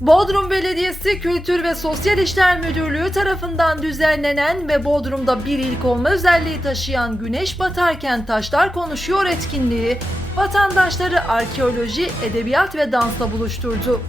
Bodrum Belediyesi Kültür ve Sosyal İşler Müdürlüğü tarafından düzenlenen ve Bodrum'da bir ilk olma özelliği taşıyan Güneş Batarken Taşlar Konuşuyor etkinliği vatandaşları arkeoloji, edebiyat ve dansla buluşturdu.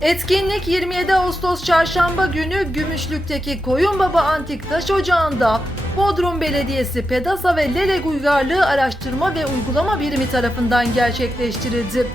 Etkinlik 27 Ağustos Çarşamba günü Gümüşlük'teki Koyunbaba Antik Taş Ocağı'nda Bodrum Belediyesi Pedasa ve Leleg Uygarlığı Araştırma ve Uygulama Birimi tarafından gerçekleştirildi.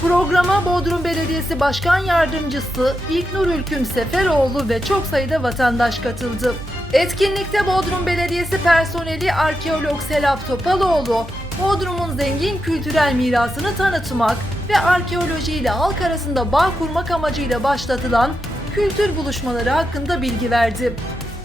Programa Bodrum Belediyesi Başkan Yardımcısı İlknur Ülküm Seferoğlu ve çok sayıda vatandaş katıldı. Etkinlikte Bodrum Belediyesi personeli arkeolog Selaf Topaloğlu, Bodrum'un zengin kültürel mirasını tanıtmak ve arkeolojiyle halk arasında bağ kurmak amacıyla başlatılan kültür buluşmaları hakkında bilgi verdi.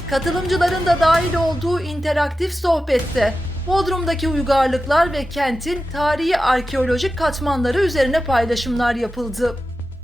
Katılımcıların da dahil olduğu interaktif sohbette Bodrum'daki uygarlıklar ve kentin tarihi arkeolojik katmanları üzerine paylaşımlar yapıldı.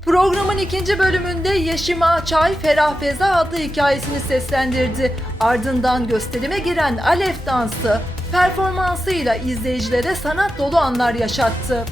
Programın ikinci bölümünde Yeşim Ağaçay Ferah Feza adlı hikayesini seslendirdi. Ardından gösterime giren Alef dansı performansıyla izleyicilere sanat dolu anlar yaşattı.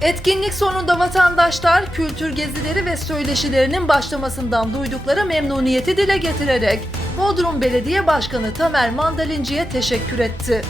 Etkinlik sonunda vatandaşlar kültür gezileri ve söyleşilerinin başlamasından duydukları memnuniyeti dile getirerek Bodrum Belediye Başkanı Tamer Mandalinci'ye teşekkür etti.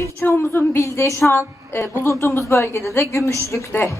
Birçoğumuzun bildiği şu an e, bulunduğumuz bölgede de Gümüşlük'te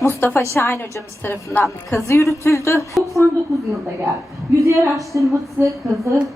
Mustafa Şahin hocamız tarafından bir kazı yürütüldü. 99 yılında geldi. Yüzey araştırması, kazı,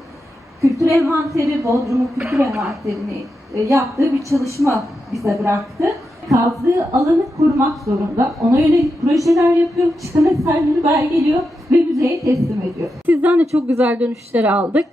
kültür envanteri, Bodrum'un kültür envanterini e, yaptığı bir çalışma bize bıraktı. Kazdığı alanı korumak zorunda. Ona yönelik projeler yapıyor, çıkan eserleri belgeliyor ve müzeye teslim ediyor. Sizden de çok güzel dönüşler aldık.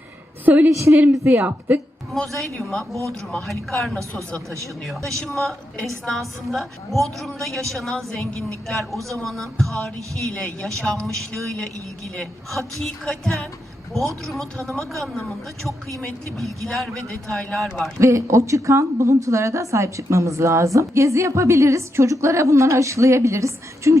Söyleşilerimizi yaptık. Mozelyum'a, Bodrum'a, Halikarnassos'a taşınıyor. Taşınma esnasında Bodrum'da yaşanan zenginlikler o zamanın tarihiyle, yaşanmışlığıyla ilgili hakikaten Bodrum'u tanımak anlamında çok kıymetli bilgiler ve detaylar var. ve o çıkan buluntulara da sahip çıkmamız lazım. Gezi yapabiliriz, çocuklara bunları aşılayabiliriz. Çünkü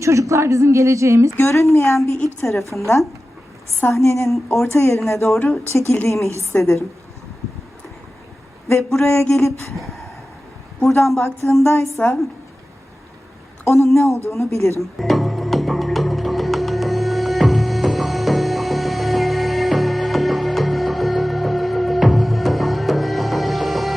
çocuklar bizim geleceğimiz. görünmeyen bir ip tarafından sahnenin orta yerine doğru çekildiğimi hissederim. Ve buraya gelip buradan baktığımdaysa onun ne olduğunu bilirim.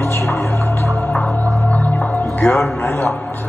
Biçim yaktı. Gör ne yaptı.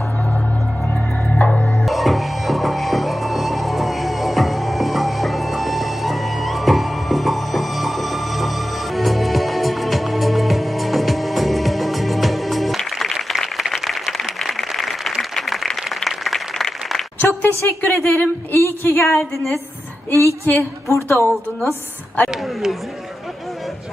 Çok teşekkür ederim. İyi ki geldiniz. İyi ki burada oldunuz.